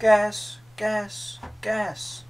Gas, gas, gas.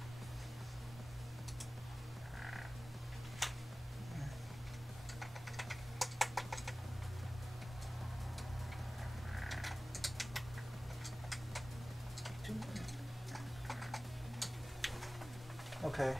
Okay.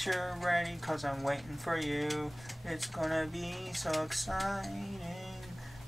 Sure ready cause I'm waiting for you. It's gonna be so exciting.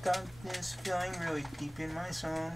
Got this feeling really deep in my soul.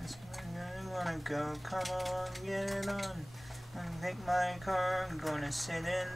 That's where I wanna go. Come on, get it on. I'm take my car, I'm gonna sit in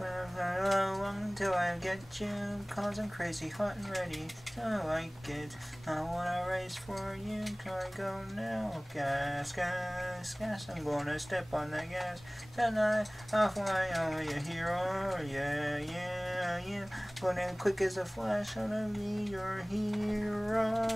until I get you? Cause I'm crazy, hot and ready. I like it. I wanna race for you. Can I go now? Gas, gas, gas. I'm gonna step on the gas. Tonight I'll fly. Over your hero Yeah, yeah, yeah Gonna quick as a flash. I'm Gonna be your hero.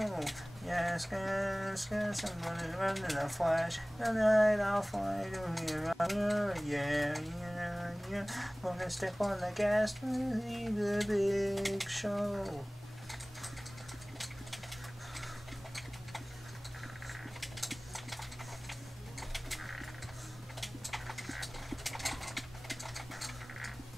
Yes, gas, gas. I'm gonna run in a flash. Tonight I'll fly to your oh, Yeah, yeah, yeah Gonna step on the gas see the big show.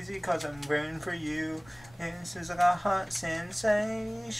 Me lazy cause I'm burning for you. This is like a hot sensation.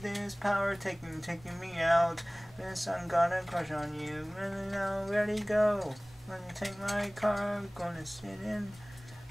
This power taking taking me out. This I'm gonna crush on you. Really Now ready go. Gonna take my car, I'm gonna sit in.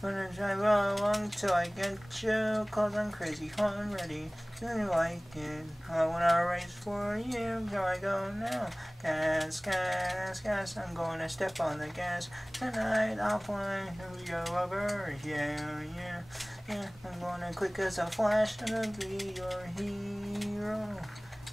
Gonna drive along till I get you, cause I'm crazy hot and ready. You like it? I wanna race for you, here I go now. Gas, gas, gas, I'm gonna step on the gas. Tonight I'll fly your rubber, yeah, yeah, yeah. I'm gonna quick as a flash, gonna be your hero.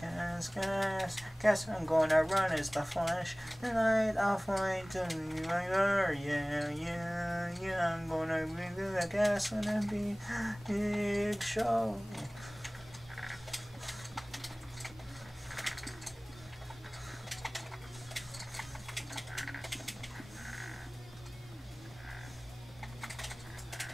Gas, gas, gas, I'm gonna run as the Flash. Tonight I'll find to you later. Yeah, yeah, yeah, Gonna bring the gas, gonna be big show.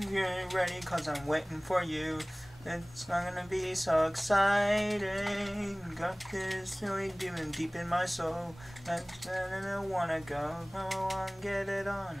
Get ready cause I'm waiting for you. It's not gonna be so exciting. Got this feeling deep, deep in my soul. I I wanna go. Come on, get it on.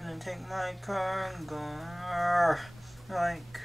And then take my car and go. Like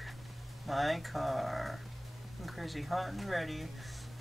my car. I'm crazy hot and ready.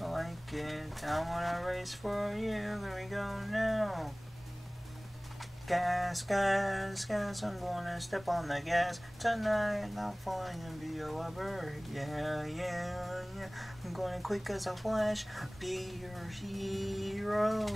I like it. I wanna race for you. Here we go now. Gas, gas, gas, I'm gonna step on the gas tonight. I'll fly and be a lover. Yeah, yeah, yeah. I'm going quick as a flash. Be your hero.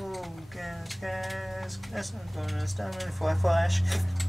Gas, gas, gas. I'm gonna step in fly flash.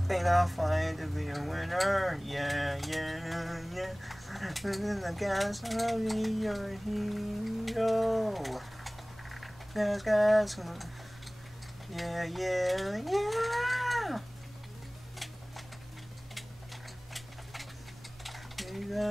Think I'll fly to be a winner. Yeah, yeah, yeah. In the gas, I'll be your hero. Gas, gas. Yeah, yeah, yeah.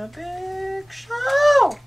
Big show.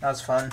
That was fun.